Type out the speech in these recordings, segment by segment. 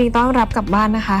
ดีต้อนรับกลับบ้านนะคะ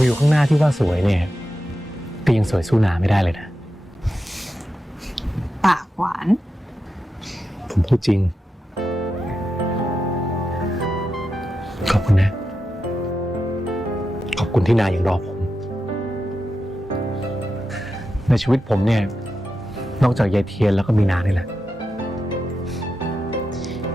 วิวข้างหน้าที่ว่าสวยเนี่ยแต่ยังสวยสู้นาไม่ได้เลยนะ ปากหวาน ผมพูดจริง ขอบคุณนะ ขอบคุณที่นายังรอผม ในชีวิตผมเนี่ย นอกจากยายเทียนแล้วก็มีนานี่แหละ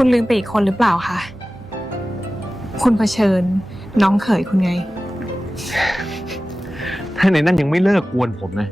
คุณลืมไปอีกคนหรือเปล่าคะ คุณเผชิญ น้องเขยคุณไง ถ้าในนั้นยังไม่เลิกกวนผมนะ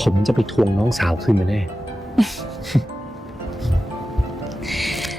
ผมจะไปทวงน้องสาวคืนมาแน่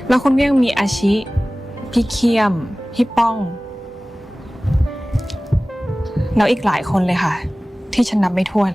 แล้วคุณก็ยังมีอาชิ พี่เคียม พี่ป้อง แล้วอีกหลายคนเลยค่ะ ที่ฉันนับไม่ถ้วน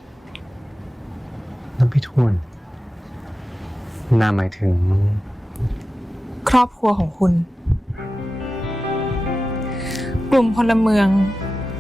น้ำพี่ทวนนาหมายถึง ครอบครัวของคุณ กลุ่มพลเมือง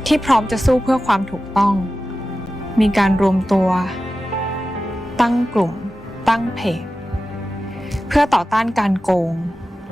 ที่พร้อมจะสู้เพื่อความถูกต้อง มีการรวมตัว ตั้งกลุ่ม ตั้งเพจเพื่อต่อต้านการโกง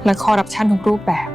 และคอร์รัปชันทุกรูปแบบ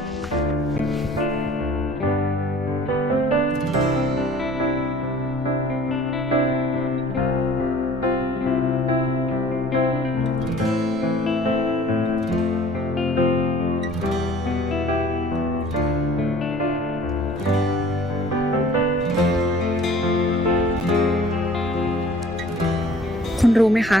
คุณรู้ไหมคะ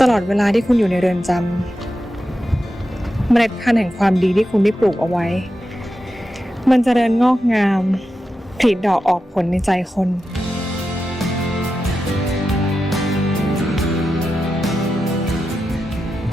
ตลอดเวลาที่คุณอยู่ในเรือนจำเมล็ดพันธุ์แห่งความดีที่คุณได้ปลูกเอาไว้ มันจะเจริญงอกงามผลิดอกออกผลในใจคน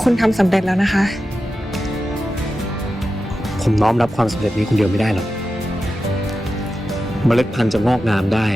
คุณทำสำเร็จแล้วนะคะ ผมน้อมรับความสำเร็จนี้คนเดียวไม่ได้หรอก เมล็ดพันธุ์จะงอกงามได้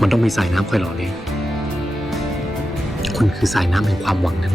มันต้องมีสายน้ำคอยหล่อเลี้ยงคุณคือสายน้ำแห่งความหวังนั้น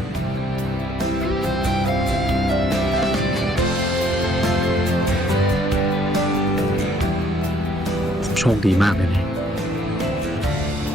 ผมโชคดีมากเลยนะ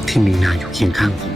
ที่มีนายอยู่เคียงข้างผม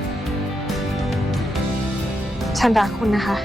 ฉันรักคุณนะคะ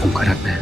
ผมก็รักนะ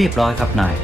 เรียบร้อยครับนาย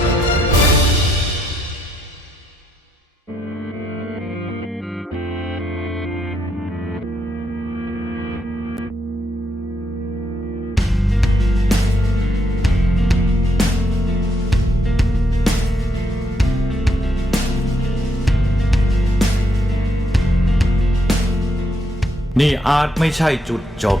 นี่อาจไม่ใช่จุดจบ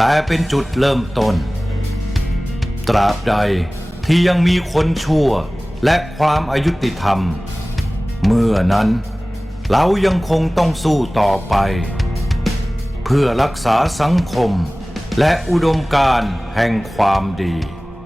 แต่เป็นจุดเริ่มต้น ตราบใดที่ยังมีคนชั่วและความอายุติธรรม เมื่อนั้นเรายังคงต้องสู้ต่อไป เพื่อรักษาสังคมและอุดมการแห่งความดี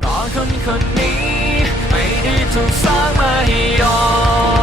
ก็คนคนนี้ไม่ได้ถูกสร้างมาให้ยอม